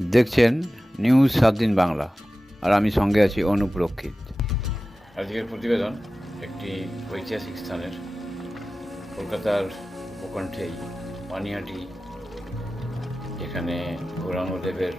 দেখছেন নিউজ সাত দিন বাংলা। আর আমি সঙ্গে আছি অনুপ রক্ষিত। আজকের প্রতিবেদন একটি ঐতিহাসিক স্থানের, কলকাতার উপকণ্ঠেই পানিহাটি যেখানে গৌরাঙ্গদেবের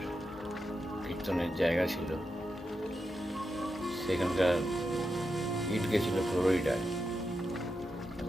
কীর্তনের জায়গা ছিল। সেখানকার ইট গেছিল ফ্লোরিডায়।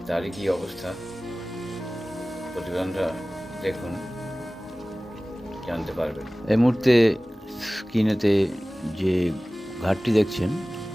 তারই কী অবস্থা? প্রতিবেদনটা দেখুন। জানতে পারবেন? এই মুহূর্তে স্ক্রিনেতে যে ঘাটটি দেখছেন,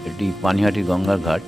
এটি পানিহাটি গঙ্গার ঘাট।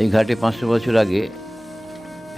এই ঘাটে পাঁচশো বছর আগে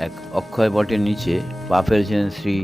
এক অক্ষয় বটের নিচে পা ফেলছেন শ্রী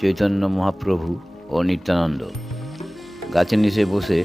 চৈতন্য মহাপ্রভু ও নিত্যানন্দ। গাছের নিচে বসে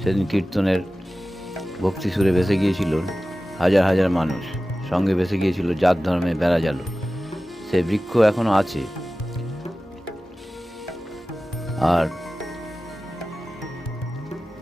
সেদিন কীর্তনের ভক্তি সুরে বেসে গিয়েছিল হাজার হাজার মানুষ। সঙ্গে বেসে গিয়েছিল জাত ধর্মে বেড়া জালো সে বৃক্ষ এখনও আছে। আর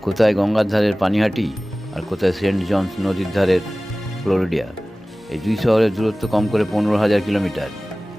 কোথায় গঙ্গার ধারের পানিহাটি আর কোথায় সেন্ট জনস নদীর ধারের ফ্লোরিডিয়া? এই দুই শহরের দূরত্ব কম করে পনেরো হাজার কিলোমিটার।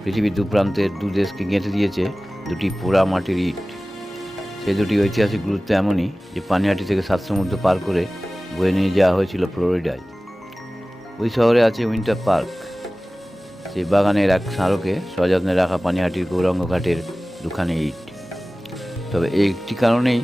পৃথিবীর দু প্রান্তের দু দেশকে গেঁথে দিয়েছে দুটি পোড়া মাটির ইট। সেই দুটি ঐতিহাসিক গুরুত্ব এমনই যে পানিহাটি থেকে সাত সমুদ্র পার করে বয়ে নিয়ে যাওয়া হয়েছিল ফ্লোরিডায়। ওই শহরে আছে উইন্টার পার্ক। সেই বাগানের এক স্মারকে সযত্নে রাখা পানিহাটির গৌরাঙ্গ ঘাটের দুখানে ইট। তবে একটি কারণেই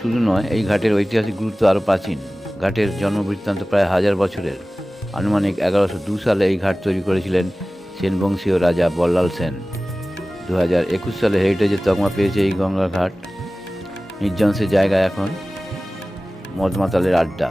শুধু নয়, এই ঘাটের ঐতিহাসিক গুরুত্ব আরও প্রাচীন। ঘাটের জন্মবৃত্তান্ত প্রায় হাজার বছরের। আনুমানিক এগারোশো দু সালে এই ঘাট তৈরি করেছিলেন সেনবংশীয় রাজা বল্লাল সেন। দু হাজার একুশ সালে হেরিটেজের তকমা পেয়েছে এই গঙ্গা ঘাট। নির্জন সে জায়গায় এখন মদমাতালের আড্ডা।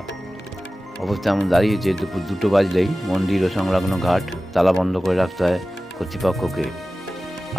অবস্থা এমন দাঁড়িয়েছে, দুপুর দুটো বাজলেই মন্দির ও সংলগ্ন ঘাট তালা বন্ধ করে রাখতে হয় কর্তৃপক্ষকে।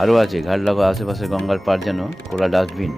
আরও আছে, ঘাট আশেপাশে গঙ্গার পার যেন খোলা ডাস্টবিন।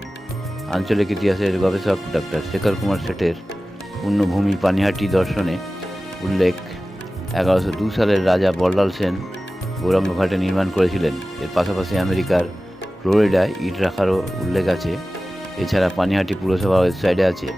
আঞ্চলিক ইতিহাসের গবেষক ডক্টর শেখর কুমার শেঠের পূর্ণভূমি পানিহাটি দর্শনে উল্লেখ, এগারোশো দু সালের রাজা বল্লাল সেন গৌরাঙ্গ ঘাটে নির্মাণ করেছিলেন। এর পাশাপাশি আমেরিকার ফ্লোরিডায় ইট রাখারও উল্লেখ আছে। এছাড়া পানিহাটি পুরসভা ওয়েবসাইটে আছে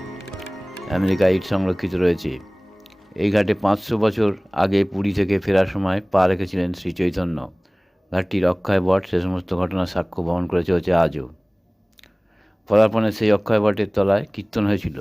আমেরিকা ইট সংরক্ষিত রয়েছে। এই ঘাটে পাঁচশো বছর আগে পুরী থেকে ফেরার সময় পা রেখেছিলেন শ্রী চৈতন্য। ঘাটটির অক্ষয় বট, সে সমস্ত ঘটনার সাক্ষ্য বহন করে চলেছে আজও। পদার্পণে সেই অক্ষয় বটের তলায় কীর্তন হয়েছিল।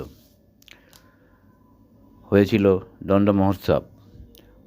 হয়েছিল দণ্ড মহোৎসব।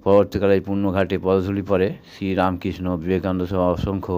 পরবর্তীকালে এই পুণ্যঘাটে পদধূলি পরে শ্রী রামকৃষ্ণ বিবেকানন্দ সহ অসংখ্য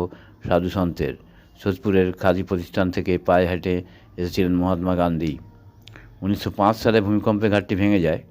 সাধু সন্তের সোজপুরের খাদি প্রতিষ্ঠান থেকে পায়ে হেঁটে এসেছিলেন মহাত্মা গান্ধী। উনিশশো পাঁচ সালে ভূমিকম্পে ঘাটটি ভেঙে যায়।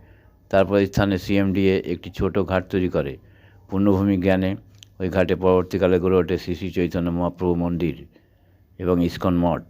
তারপর স্থানে সিএমডিএ একটি ছোট ঘাট তৈরি করে। পূর্ণভূমি জ্ঞানে ওই ঘাটে পরবর্তীকালে গড়ে ওঠে শ্রী শ্রী চৈতন্য মহাপ্রভু মন্দির এবং ইস্কন মঠ।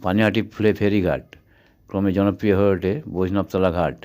পানিহাটি ফুলে ফেরিঘাট ক্রমে জনপ্রিয় হয়ে ওঠে বৈষ্ণবতলা ঘাট,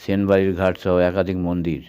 সেনবাড়ির ঘাট সহ একাধিক মন্দির।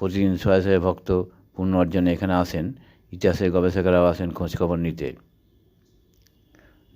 প্রতিদিন শয়ে শয়ে ভক্ত পুণ্য অর্জনে এখানে আসেন ইতিহাসের গবেষকেরাও আসেন খোঁজখবর নিতে।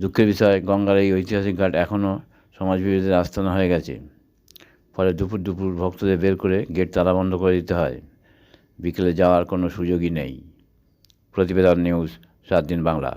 দুঃখের বিষয়, গঙ্গার এই ঐতিহাসিক ঘাট এখনও সমাজবিরোধীদের আস্তানা হয়ে গেছে। ফলে দুপুর দুপুর ভক্তদের বের করে গেট তালা বন্ধ করে দিতে হয়। বিকেলে যাওয়ার কোনো সুযোগই নেই। প্রতিবেদন নিউজ সাত দিন বাংলা।